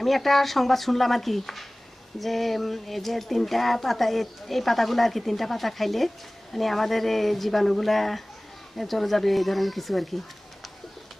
আমি একটা সংবাদ শুনলাম আর কি, যে এই যে তিনটা পাতা, এই পাতাগুলো আর কি, তিনটা পাতা খাইলে মানে আমাদের জীবাণুগুলা চলে যাবে, এই ধরনের কিছু আর কি।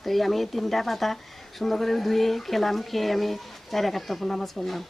তো এই আমি তিনটা পাতা সুন্দর করে ধুয়ে খেলাম, খেয়ে আমি চার তপন নামাজ পড়লাম।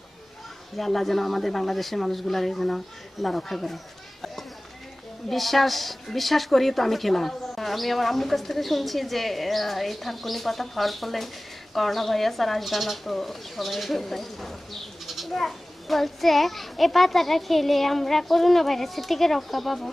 যে আল্লাহ যেন আমাদের বাংলাদেশের মানুষগুলারে যেন আল্লাহ রক্ষা করে। বিশ্বাস বিশ্বাস করি তো আমি খেলাম। আমি আমার আম্মুর কাছ থেকে শুনছি যে এই থানকুনি পাতা খাওয়ার ফলে করোনা ভাইরাস আর আসবে না তো সবাই বলছে এই পাতাটা খেলে আমরা করোনা ভাইরাসের থেকে রক্ষা পাবো।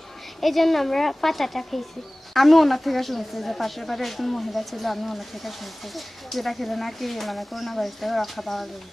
এই জন্য আমরা পাতাটা খেয়েছি। আমি ওনার থেকে শুনছি যে পাশের বাড়ির একজন মহিলা ছিল আমি ওনার থেকে শুনছি যেটা খেলে নাকি মানে করোনা ভাইরাস থেকে রক্ষা পাওয়া যাবে।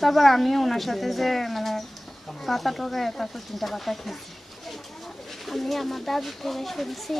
তারপর আমি ওনার সাথে যে মানে পাতা টোকে তারপর তিনটা পাতা খেয়েছি। আমি আমার দাদু থেকে শুনছি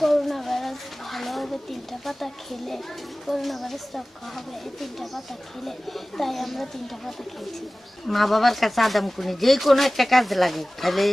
করোনা ভাইরাস ভালো হবে তিনটা পাতা খেলে করোনা ভাইরাস রক্ষা হবে এই তিনটা পাতা খেলে তাই আমরা তিনটা পাতা খেয়েছি। মা বাবার কাছে আদাম কুনি যে কোনো একটা কাজ লাগে খালি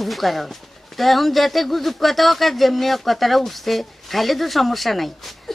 উপকার হয়। তো এখন যাতে গুজব কথা হোক আর যেমনি কথাটা উঠছে খাইলে তো সমস্যা নাই।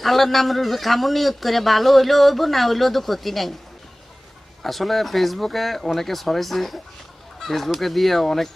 আল্লাহর নাম খামো নিয়ত করে ভালো হইলেও হইব না হইলেও তো ক্ষতি নাই। আসলে ফেসবুকে অনেকে ছড়াইছে ফেসবুকে দিয়ে অনেক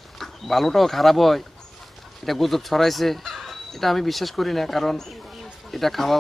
ভালোটাও খারাপ হয়, এটা গুজব ছড়াইছে, এটা আমি বিশ্বাস করি না, কারণ এটা খাওয়া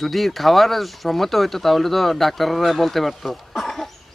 যদি খাওয়ার সম্মত হইতো, তাহলে তো ডাক্তাররা বলতে পারতো,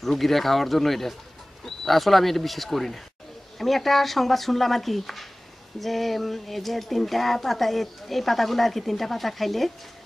রুগীরা খাওয়ার জন্য এটা। আসলে আমি এটা বিশ্বাস করি না। আমি একটা সংবাদ শুনলাম আর কি, যে এই যে তিনটা পাতা, এই পাতাগুলো আর কি, তিনটা পাতা খাইলে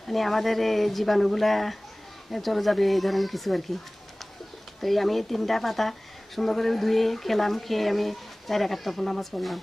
মানে আমাদের জীবাণুগুলা চলে যাবে, এই ধরনের কিছু আর কি। তো এই আমি এই তিনটা পাতা সুন্দর করে ধুয়ে খেলাম খেয়ে আমি চার তপন নামাজ পড়লাম।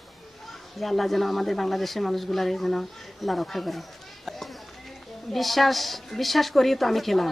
যে আল্লাহ যেন আমাদের বাংলাদেশের মানুষগুলারে যেন আল্লাহ রক্ষা করে। বিশ্বাস বিশ্বাস করি তো আমি খেলাম।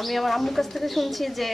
আমি আমার আম্মুর কাছ থেকে শুনছি যে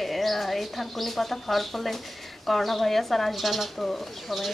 এই থানকুনি পাতা খাওয়ার ফলে করোনা ভাইরাস আর আসবে না তো সবাই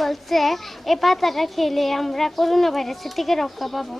বলছে এই পাতাটা খেলে আমরা করোনা ভাইরাসের থেকে রক্ষা পাবো।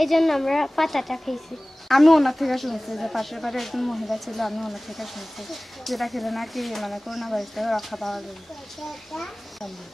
এই জন্য আমরা পাতাটা খেয়েছি। আমি ওনার থেকে শুনছি যে পাশের বাড়ির একজন মহিলা ছিল আমি ওনার থেকে শুনছি যেটা খেলে নাকি মানে করোনা ভাইরাস থেকে রক্ষা পাওয়া যাবে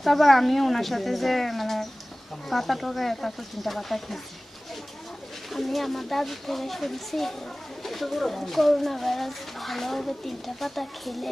তারপর আমি ওনার সাথে যে মানে পাতা টোকে তারপর তিনটা পাতা খেয়েছি। আমি আমার দাদু থেকে শুনছি করোনা ভাইরাস ভালো হবে তিনটা পাতা খেলে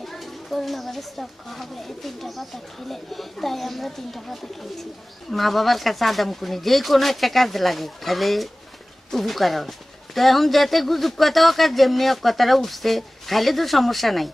করোনা ভাইরাস রক্ষা হবে এই তিনটা পাতা খেলে তাই আমরা তিনটা পাতা খেয়েছি। মা বাবার কাছে আদাম কুনি যে কোনো একটা কাজ লাগে খালি উপকার হয় তো এখন যাতে গুজব কথা হোক আর যেমনি হোক কথাটা উঠছে, খাইলে তো সমস্যা নাই।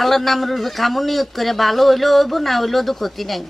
আল্লাহর উপরে খামো, নিয়ত করে ভালো হইলেও হইব, না হইলেও তো ক্ষতি নাই।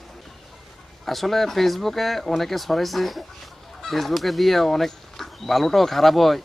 আসলে ফেসবুকে অনেকে ছড়াইছে, ফেসবুকে দিয়ে অনেক ভালোটাও খারাপ হয়,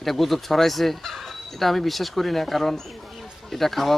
এটা গুজব ছড়াইছে, এটা আমি বিশ্বাস করি না, কারণ এটা খাওয়া,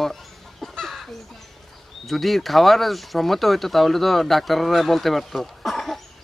যদি খাওয়ার সম্মত হইতো, তাহলে তো ডাক্তাররা বলতে পারতো,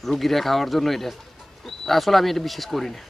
রুগীরা খাওয়ার জন্য এটা। আসলে আমি এটা বিশ্বাস করি না।